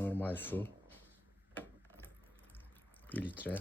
normal su. 1 litre.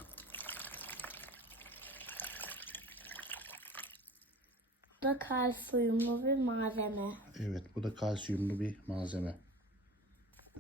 Bu da kalsiyumlu bir malzeme. Evet bu da kalsiyumlu bir malzeme.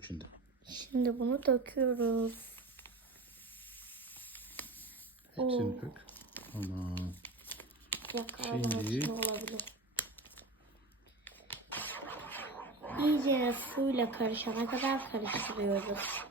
Şimdi. Şimdi bunu döküyoruz. Hepsini dök. Tamam. Yakalama Şimdi- olabilir. İyice suyla karışana kadar karıştırıyoruz.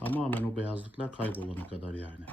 Tamamen o beyazlıklar kaybolana kadar yani.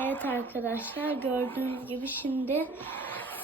Evet arkadaşlar gördüğünüz gibi şimdi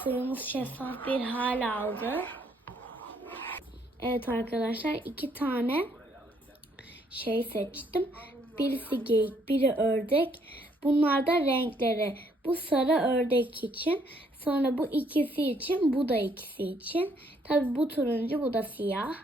suyumuz şeffaf bir hal aldı. Evet arkadaşlar iki tane şey seçtim. Birisi geyik, biri ördek. Bunlar da renkleri. Bu sarı ördek için, sonra bu ikisi için, bu da ikisi için. Tabi bu turuncu, bu da siyah.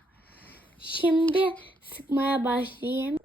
Şimdi sıkmaya başlayayım.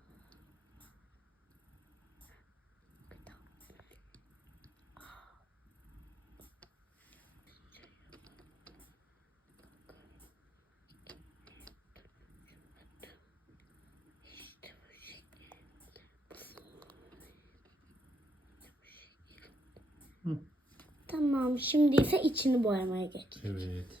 Tamam, şimdi ise içini boyamaya geç. Evet.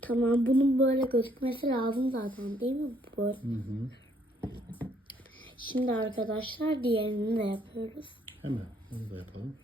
Tamam, bunun böyle gözükmesi lazım zaten değil mi? Bu. Hı hı. Şimdi arkadaşlar diğerini de yapıyoruz. Hemen onu da yapalım.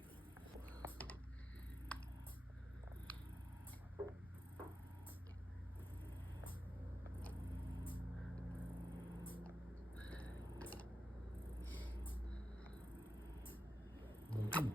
Oldu mu?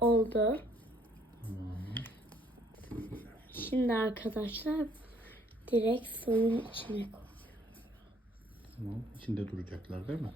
Oldu. Tamam. Şimdi arkadaşlar direkt suyun içine koy. Tamam. İçinde duracaklar değil mi?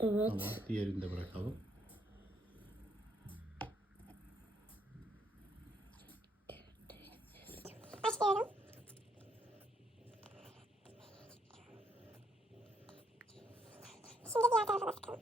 Evet. Tamam. Diğerini de bırakalım. Başlıyorum. Şimdi diğer tarafa da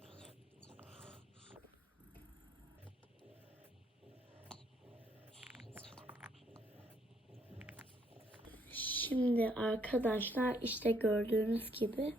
Şimdi arkadaşlar işte gördüğünüz gibi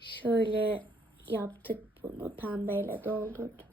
şöyle yaptık bunu pembeyle doldurduk.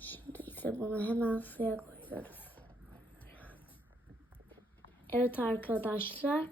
Şimdi ise bunu hemen suya koyuyoruz. Evet arkadaşlar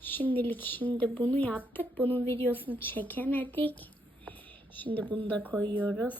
şimdilik şimdi bunu yaptık. Bunun videosunu çekemedik. Şimdi bunu da koyuyoruz.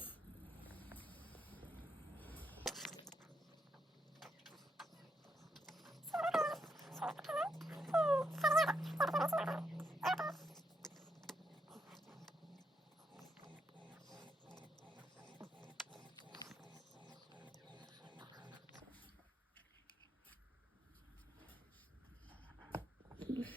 Bunu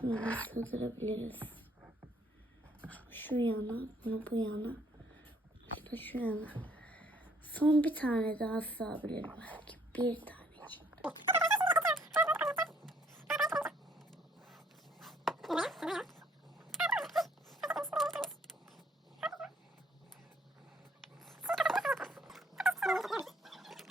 şöyle sığdırabiliriz. Şu yana, bunu bu yana. Bunu da şu yana. Son bir tane daha sığabilirim belki. Bir tanecik.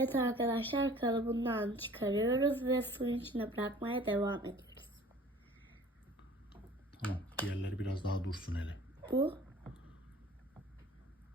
Evet arkadaşlar kalıbından çıkarıyoruz ve suyun içine bırakmaya devam ediyoruz. Tamam. Diğerleri biraz daha dursun hele. Bu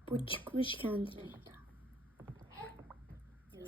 bu çıkmış kendiliğinden.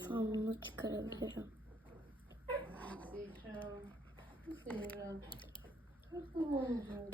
Sonra bunu çıkarabilirim.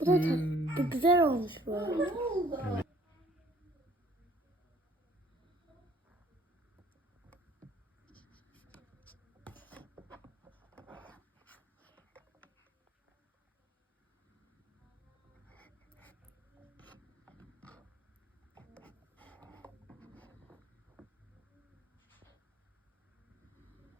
Bu da tat, bu güzel olmuş bu arada. Evet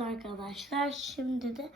arkadaşlar şimdi de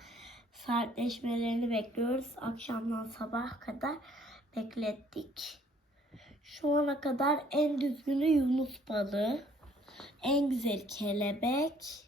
sertleşmelerini bekliyoruz. Akşamdan sabaha kadar beklettik. Şu ana kadar en düzgünü Yunus balığı. En güzel kelebek.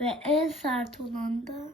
Ve en sert olan da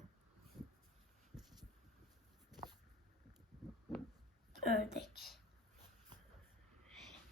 ördek.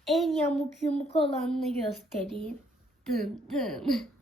En yamuk yumuk olanını göstereyim. Dım dım.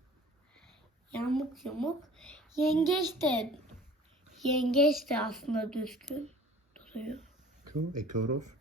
Yamuk yumuk. Yengeç de yengeç de aslında düzgün duruyor. Cool. Coat of.